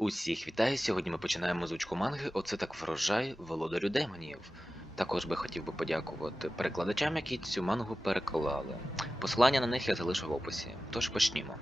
Усіх вітаю! Сьогодні ми починаємо озвучку манги Оце так врожай володарю демонів. Також би хотів би подякувати перекладачам, які цю мангу переклали. Посилання на них я залишу в описі. Тож почнімо.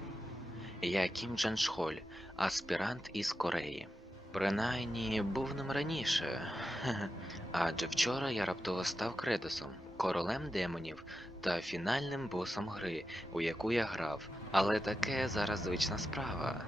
Я Кім Джан Шхоль, аспірант із Кореї. Принаймні був ним раніше. Адже вчора я раптово став кредосом, королем демонів та фінальним босом гри, у яку я грав. Але таке зараз звична справа.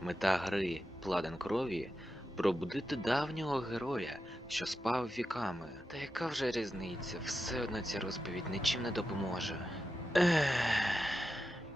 Мета гри Пладен крові пробудити давнього героя, що спав віками. Та яка вже різниця? Все одно ця розповідь нічим не допоможе. Ех.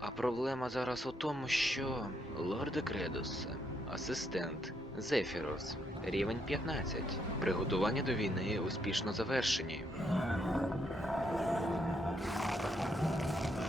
А проблема зараз у тому, що Лорде Кредос, асистент Зефірос, рівень 15. Приготування до війни успішно завершені.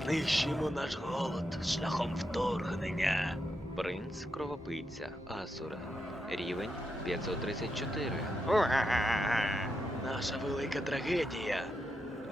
Знищимо наш голод шляхом вторгнення. Принц Кровопийця Асура. Рівень 534. Наша велика трагедія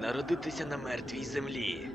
народитися на мертвій землі.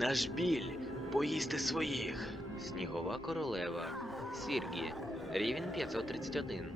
Наш біль поїсти своїх. Снігова королева. Сіргі. Рівень 531.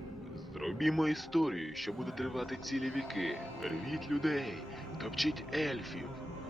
Зробімо історію, що буде тривати цілі віки. Рвіть людей, топчіть ельфів.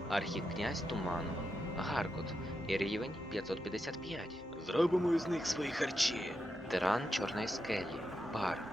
Архікнязь Туману. Гаркот. Рівень 555. Зробимо із них свої харчі. Тиран Чорної скелі. Бар.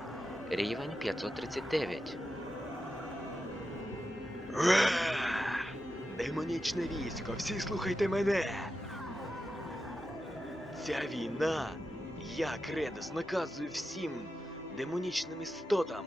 Рівень 539. Ра! Демонічне військо, всі слухайте мене. Ця війна, я, Кредос, наказую всім демонічним істотам.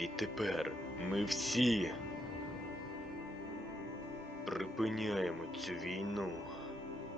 Відтепер ми всі припиняємо цю війну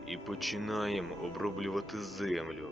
і починаємо оброблювати землю.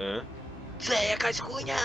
Е? Це якась хуйня!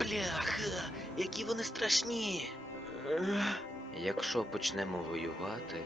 Бляха, які вони страшні. Е? Якщо почнемо воювати.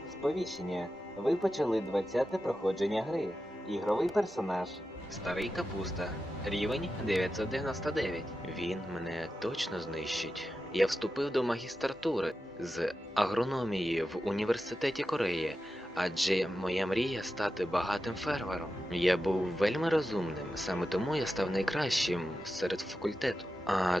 Сповіщення. Ви почали 20-те проходження гри. Ігровий персонаж. Старий капуста. Рівень 999. Він мене точно знищить. Я вступив до магістратури з агрономії в університеті Кореї, адже моя мрія стати багатим фермером. Я був вельми розумним, саме тому я став найкращим серед факультету. А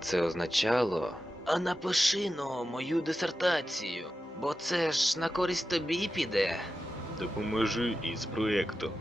це означало. А напиши но мою дисертацію, бо це ж на користь тобі піде. Допоможи із проєктом.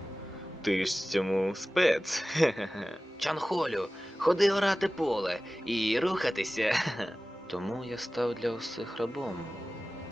Ти ж цьому спец. Чанхолю, ходи орати поле і рухатися. Тому я став для усіх рабом.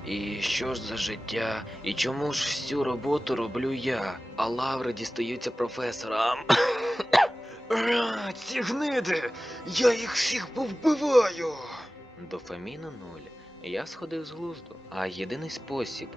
І що ж за життя? І чому ж всю роботу роблю я, а лаври дістаються професорам? Ці гниди! Я їх всіх повбиваю! Дофаміну нуль. Я сходив з глузду. А єдиний спосіб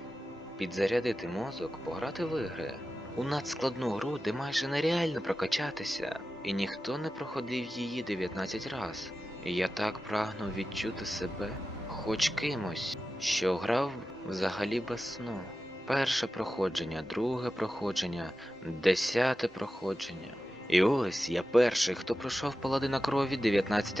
підзарядити мозок пограти в ігри. У надскладну гру, де майже нереально прокачатися, і ніхто не проходив її 19 раз. І я так прагнув відчути себе хоч кимось, що грав взагалі без сну. Перше проходження, друге проходження, десяте проходження. І ось я перший, хто пройшов паладина крові 19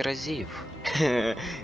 разів.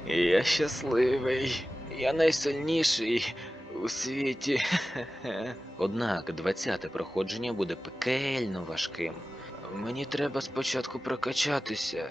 Я щасливий. Я найсильніший у світі. Однак 20-те проходження буде пекельно важким. Мені треба спочатку прокачатися.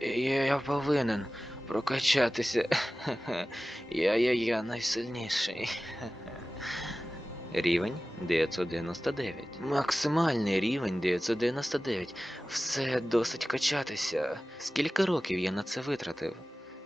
Я, я повинен прокачатися. Я, я, я найсильніший. Рівень 999. Максимальний рівень 999. Все досить качатися. Скільки років я на це витратив?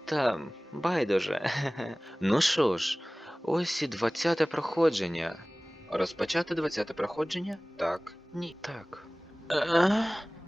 Та байдуже. ну що ж, ось і 20-те проходження. Розпочати 20-те проходження? Так. Ні. Так.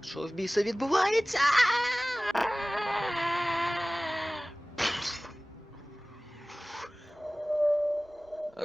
Що в біса відбувається?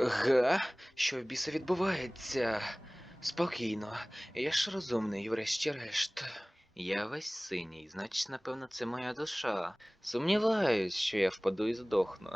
Га? Що в біса відбувається? Спокійно, я ж розумний, врешті-решт. Я весь синій, значить, напевно, це моя душа. Сумніваюсь, що я впаду і здохну.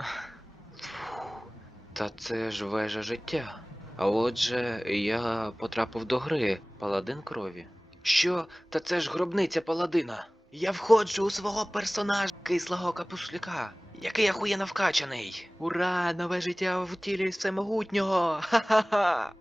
Та це ж вежа життя. А отже, я потрапив до гри Паладин крові. Що? Та це ж гробниця паладина. Я входжу у свого персонажа кислого капушляка, який ахуєнно вкачаний. Ура! Нове життя в тілі всемогутнього! Ха-ха-ха!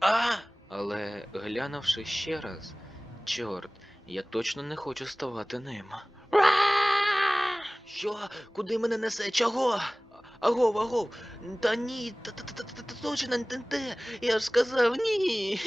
А! Але глянувши ще раз, чорт, я точно не хочу ставати ним. Що? Куди мене несе? Чого? Агов, агов. Та ні, та та та та точно не те. Я ж сказав ні.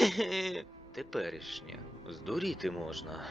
Теперішнє. Здуріти можна.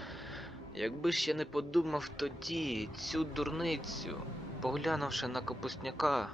Якби ще не подумав тоді цю дурницю, поглянувши на капустняка,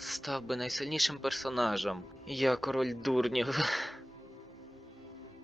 став би найсильнішим персонажем. Я король дурнів.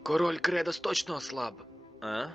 Король Кредос точно ослаб. А?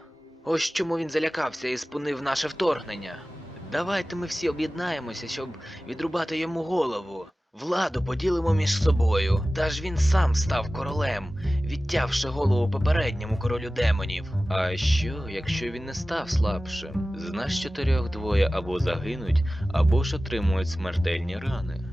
Ось чому він залякався і спинив наше вторгнення. Давайте ми всі об'єднаємося, щоб Відрубати йому голову. Владу поділимо між собою. Та ж він сам став королем, відтявши голову попередньому королю демонів. А що, якщо він не став слабшим? З нас чотирьох двоє або загинуть, або ж отримують смертельні рани.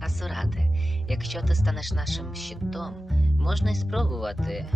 Асурате, якщо ти станеш нашим щитом, можна й спробувати.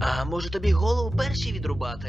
А може тобі голову перші відрубати?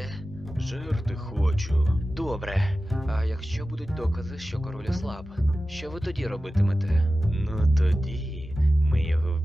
Жерти хочу. Добре. А якщо будуть докази, що король ослаб, що ви тоді робитимете? Ну тоді ми його вб'ємо.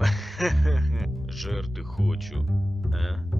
Жерти хочу. А?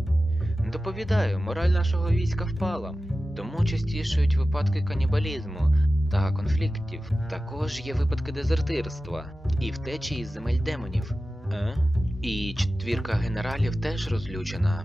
Доповідаю, мораль нашого війська впала. Тому частішують випадки канібалізму та конфліктів. Також є випадки дезертирства і втечі із земель демонів. А? І четвірка генералів теж розлючена.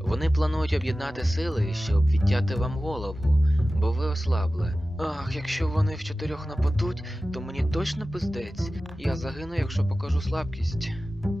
Вони планують об'єднати сили, щоб відтяти вам голову, бо ви ослабли. Ах, якщо вони в чотирьох нападуть, то мені точно пиздець. Я загину, якщо покажу слабкість.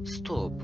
Стоп.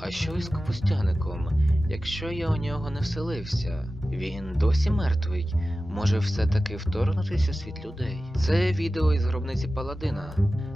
А що із капустяником? Якщо я у нього не вселився, він досі мертвий. Може все-таки вторгнутися у світ людей? Це відео із гробниці Паладина,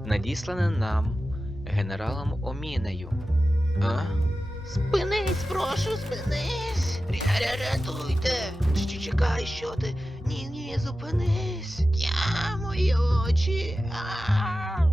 надіслане нам генералом Омінею. А? Спинись, прошу, спинись. Ря- Рятуйте. Чекай, що ти? Ні, ні, зупинись. Я мої очі. А!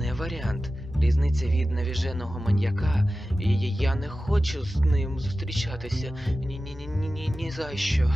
Не варіант. Різниця від навіженого маньяка, і я не хочу з ним зустрічатися. Ні, ні, ні, ні, ні, за що.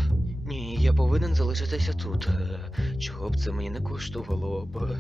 Ні, я повинен залишитися тут. Е, Чого б це мені не коштувало б.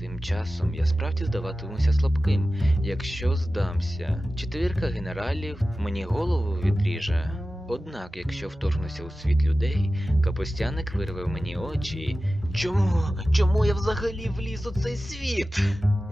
Тим часом я справді здаватимуся слабким, якщо здамся. Четвірка генералів мені голову відріже. Однак, якщо вторгнуся у світ людей, капустяник вирве мені очі. Чому? Чому я взагалі вліз у цей світ?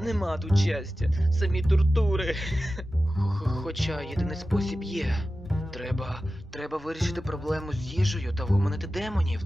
Нема тут щастя, самі тортури. Хоча єдиний спосіб є. Треба, треба вирішити проблему з їжею та вгомонити демонів.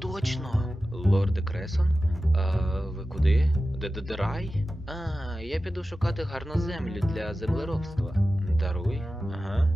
Точно. Лорде Кресон, а ви куди? Де рай? А, я піду шукати гарну землю для землеробства. Даруй? Ага.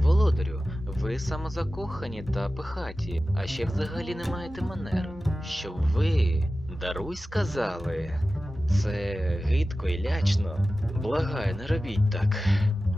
Володарю, ви самозакохані та пихаті, а ще взагалі не маєте манер. Щоб ви даруй сказали. Це гидко і лячно. Благаю, не робіть так.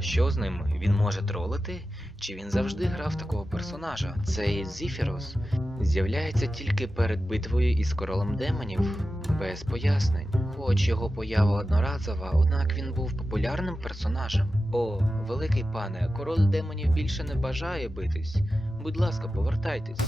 Що з ним? Він може тролити? Чи він завжди грав такого персонажа? Цей Зіфірос з'являється тільки перед битвою із королем демонів, без пояснень. Хоч його поява одноразова, однак він був популярним персонажем. О, великий пане, король демонів більше не бажає битись. Будь ласка, повертайтесь.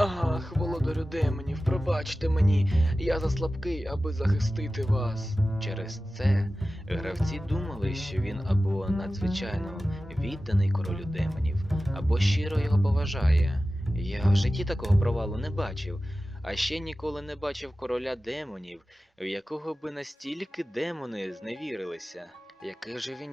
Ах, володарю демонів, пробачте мені, я заслабкий, аби захистити вас. Через це гравці думали, що він або надзвичайно відданий королю демонів, або щиро його поважає. Я в житті такого провалу не бачив, а ще ніколи не бачив короля демонів, в якого би настільки демони зневірилися. Який же він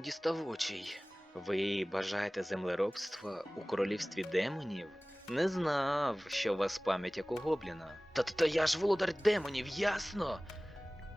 діставучий? Ви бажаєте землеробства у королівстві демонів? Не знав, що у вас пам'ять як у гобліна. Та та, я ж володар демонів, ясно?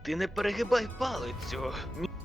Ти не перегибай палицю.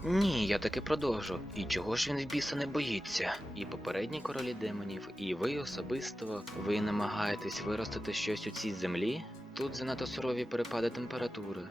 Ні, я таки продовжу. І чого ж він в біса не боїться? І попередні королі демонів, і ви особисто, ви намагаєтесь виростити щось у цій землі? Тут занадто сурові перепади температури.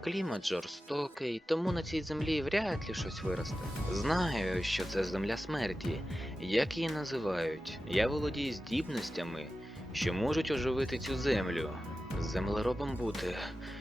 Клімат жорстокий, тому на цій землі вряд ли щось виросте. Знаю, що це земля смерті. Як її називають? Я володію здібностями, що можуть оживити цю землю. Землеробом бути.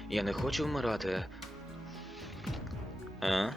Я не хочу вмирати. А?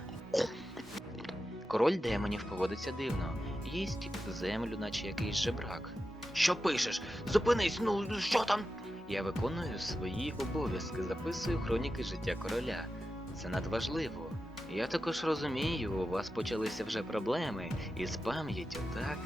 Король демонів поводиться дивно. Їсть землю, наче якийсь жебрак. Що пишеш? Зупинись, ну що там? Я виконую свої обов'язки, записую хроніки життя короля. Це надважливо. Я також розумію, у вас почалися вже проблеми із пам'яттю, так?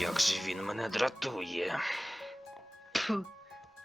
Як же він мене дратує. Фу.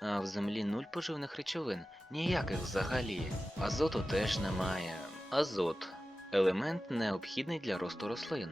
А в землі нуль поживних речовин, ніяких взагалі. Азоту теж немає. Азот елемент необхідний для росту рослин.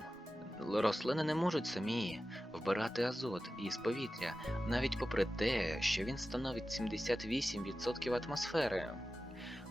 Рослини не можуть самі вбирати азот із повітря, навіть попри те, що він становить 78% атмосфери.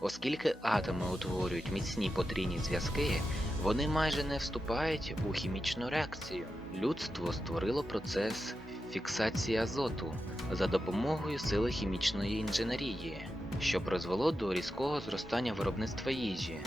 Оскільки атоми утворюють міцні потрійні зв'язки, вони майже не вступають у хімічну реакцію. Людство створило процес фіксації азоту за допомогою сили хімічної інженерії, що призвело до різкого зростання виробництва їжі.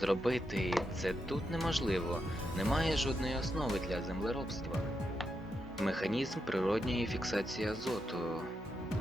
Зробити це тут неможливо, немає жодної основи для землеробства. Механізм природньої фіксації азоту.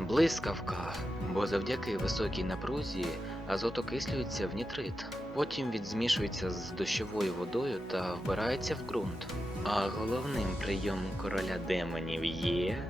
Блискавка, бо завдяки високій напрузі азот окислюється в нітрит, потім він змішується з дощовою водою та вбирається в ґрунт. А головним прийомом короля демонів є.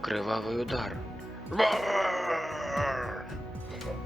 Кривавий удар.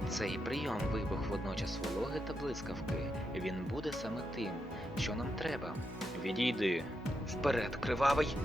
Цей прийом вибух водночас вологи та блискавки. Він буде саме тим, що нам треба. Відійди. Вперед, кривавий.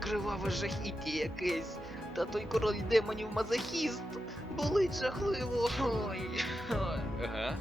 Криваве жахіття якесь. Та той король демонів мазохіст. Болить жахливо. Ой. Ага.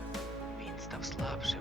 Він став слабшим.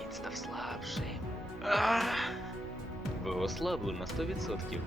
Він став слабшим. А! Ви ослабли на 100%.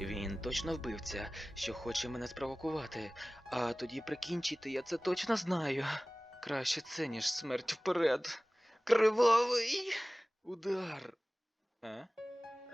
Він точно вбивця, що хоче мене спровокувати, а тоді прикінчити я це точно знаю. Краще це, ніж смерть вперед. Кривавий удар. А?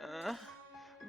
А?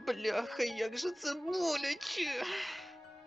Бляха, як же це боляче.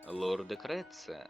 Лорде Креце.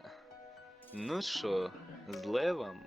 Ну що, зле вам?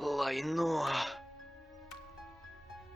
Лайно.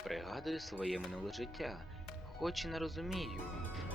Пригадую своє минуле життя. Хоч і не розумію.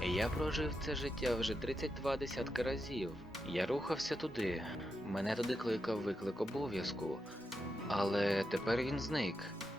Я прожив це життя вже 32 десятки разів. Я рухався туди. Мене туди кликав виклик обов'язку. Але тепер він зник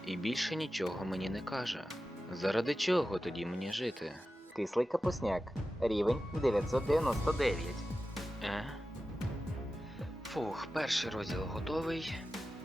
і більше нічого мені не каже. Заради чого тоді мені жити? Кислий капусняк. Рівень 999. Е? Фух, перший розділ готовий.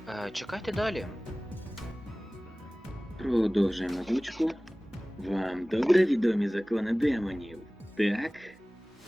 Е, чекайте далі. Продовжуємо озвучку. Вам добре відомі закони демонів, так?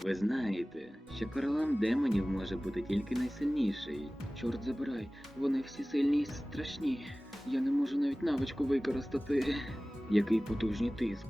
Ви знаєте, що королем демонів може бути тільки найсильніший. Чорт забирай, вони всі сильні і страшні. Я не можу навіть навичку використати. Який потужний тиск.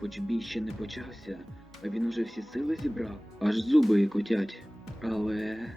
Хоч бій ще не почався, а він уже всі сили зібрав, аж зуби котять. Але.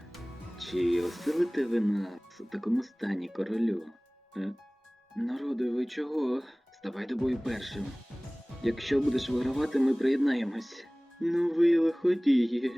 Чи осилите ви нас у такому стані королю? Е? Народи, ви чого? Ставай до бою першим. Якщо будеш вигравати, ми приєднаємось. Ну ви лиходії.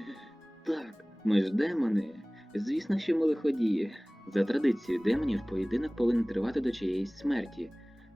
Так, ми ж демони. Звісно, що ми лиходії. За традицією демонів поєдинок повинен тривати до чиєїсь смерті.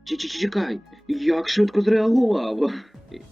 Чекай! Як швидко зреагував!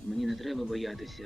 Мені не треба боятися.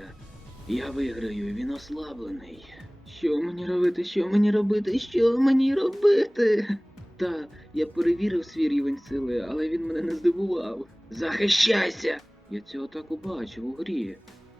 Я виграю, він ослаблений. Що мені робити? Що мені робити? Що мені робити? Та я перевірив свій рівень сили, але він мене не здивував. Захищайся! Я цю атаку бачив у грі.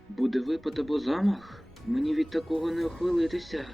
Буде випад або замах? Мені від такого не ухилитися.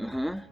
Ага,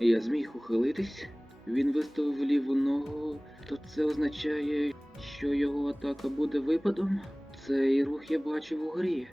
я зміг ухилитись. Він виставив ліву ногу, то це означає, що його атака буде випадом? Цей рух я бачив у грі.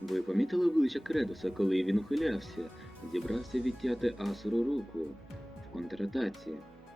Ви помітили обличчя Кредуса, коли він ухилявся, зібрався відтяти Асуру руку в контратаці.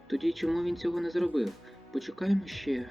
Тоді чому він цього не зробив? Почекаємо ще.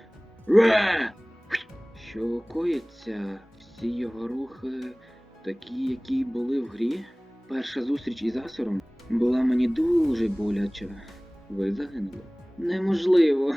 Ра! Що коїться? Всі його рухи такі, які були в грі? Перша зустріч із Асуром була мені дуже боляча. Ви загинули? Неможливо.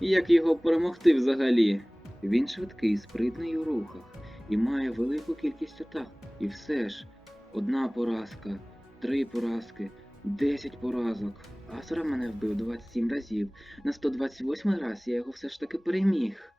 Як його перемогти взагалі? Він швидкий, спритний у рухах і має велику кількість атак. І все ж, одна поразка, три поразки, 10 поразок. Асура мене вбив 27 разів. На 128 раз я його все ж таки переміг.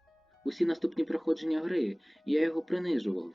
Усі наступні проходження гри я його принижував,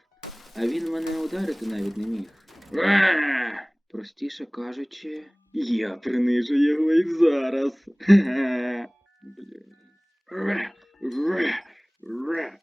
а він мене ударити навіть не міг. Простіше кажучи, я принижу його і зараз.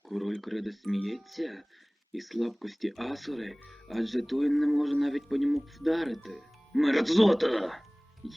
Король Кредо сміється і слабкості Асури, адже той не може навіть по ньому вдарити. Мерзота!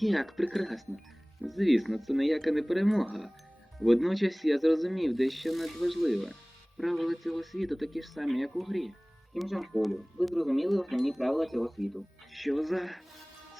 Як прекрасно! Звісно, це ніяка не перемога. Водночас я зрозумів дещо надважливе. Правила цього світу такі ж самі, як у грі. Кімжанполю, ви зрозуміли основні правила цього світу. Що за?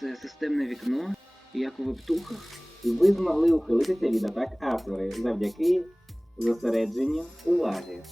Це системне вікно? Як у вептухах? І ви змогли ухилитися від атак Асури завдяки зосередженню уваги.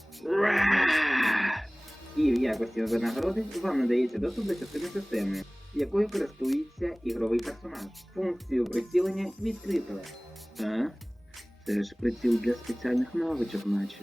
І в якості винагороди вам надається доступ до частини системи, якою користується ігровий персонаж. Функцію прицілення відкрито. А? Це ж приціл для спеціальних навичок, наче.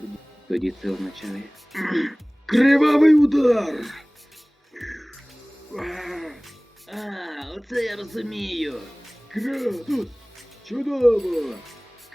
Тоді це означає. Кривавий удар! А, оце я розумію. Кратус! Чудово!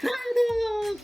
Крадос!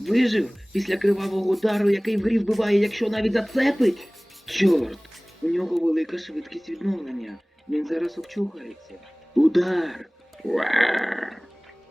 Вижив після кривавого удару, який в грі вбиває, якщо навіть зацепить. Чорт, у нього велика швидкість відновлення. Він зараз обчухається. Удар!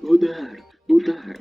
Удар! Удар!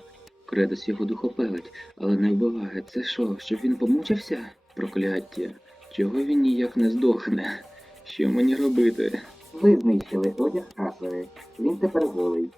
Кредос його духопелить, але не вбиває. Це що, щоб він помучився? Прокляття. Чого він ніяк не здохне? Що мені робити? Ви знищили одяг Асури. Він тепер голий.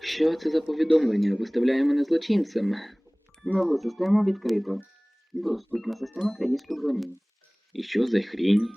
Що це за повідомлення? Виставляє мене злочинцем. Нову систему відкрито. Доступна система крадіжки броні. І що за хрінь?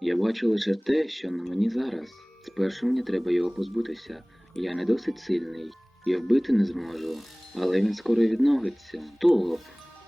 Я бачу лише те, що на мені зараз. Спершу мені треба його позбутися. Я не досить сильний. Я вбити не зможу. Але він скоро відновиться. Стоп!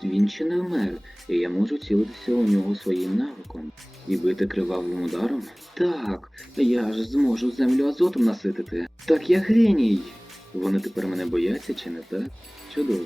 Він ще не вмер, і я можу цілитися у нього своїм навиком. І бити кривавим ударом? Так, я ж зможу землю азотом наситити. Так я геній! Вони тепер мене бояться чи не так? Чудово.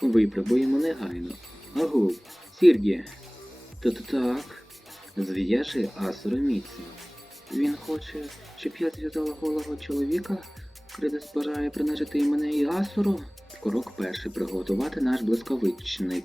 Випробуємо негайно. Агу, Сіргі. Та-та-так. Зв'яжи Асуру міцно. Він хоче, щоб я зв'язала голого чоловіка. Бажає принижити і мене і Асуру. Крок перший приготувати наш блискавичник.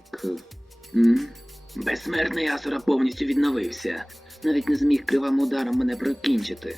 М? Безсмертний Асура повністю відновився. Навіть не зміг кривим ударом мене прокінчити.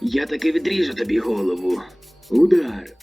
Я таки відріжу тобі голову. Удар.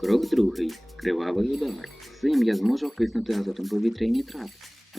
Крок другий. Кривавий удар. Цим я зможу окиснути азотом повітря і нітрат.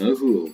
Агов.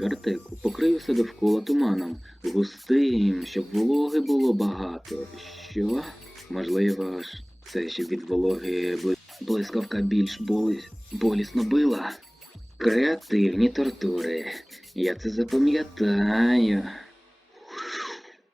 Гартеку, покрию все довкола туманом, густим, щоб вологи було багато. Що? Можливо це щоб від вологи блискавка більш болі... болісно била? Креативні тортури. Я це запам'ятаю.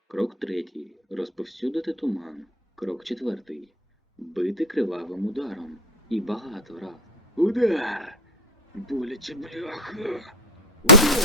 Крок третій. Розповсюдити туман. Крок четвертий. Бити кривавим ударом. І багато раз. Удар! Боляче бляха! Удар!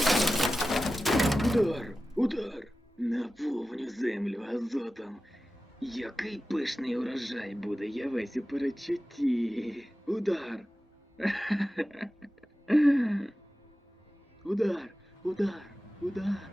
Удар! Удар! Наповню землю азотом. Який пишний урожай буде, я весь у перечутті. Удар! Удар! Удар! Удар!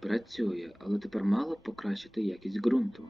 Працює, але тепер мало покращити якість ґрунту.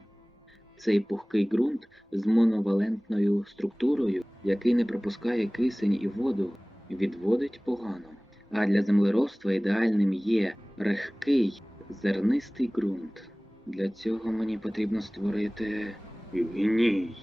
Цей пухкий ґрунт з моновалентною структурою, який не пропускає кисень і воду, відводить погано. А для землеробства ідеальним є рехкий зернистий ґрунт. Для цього мені потрібно створити. Гній.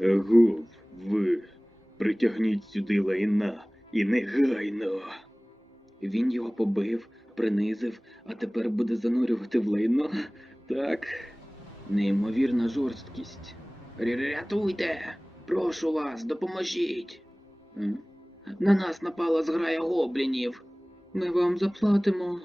Агов, ви. Притягніть сюди лайна і негайно. Він його побив, принизив, а тепер буде занурювати в лайно. Так. Неймовірна жорсткість. Рятуйте! Прошу вас, допоможіть. М? На нас напала зграя гоблінів. Ми вам заплатимо.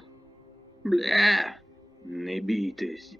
Бля. Не бійтесь.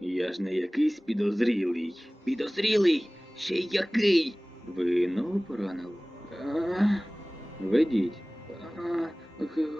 Я ж не якийсь підозрілий. Підозрілий? Ще й який? Ви ногу поранили? А, ведіть. А,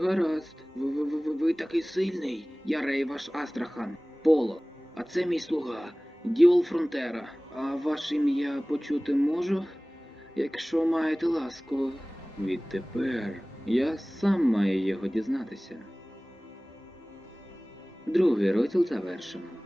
гаразд. Ви, ви, такий сильний. Я Рейваш Астрахан. Поло. А це мій слуга. Діол Фронтера. А ваше ім'я почути можу? Якщо маєте ласку. Відтепер я сам маю його дізнатися. Другий розділ завершено.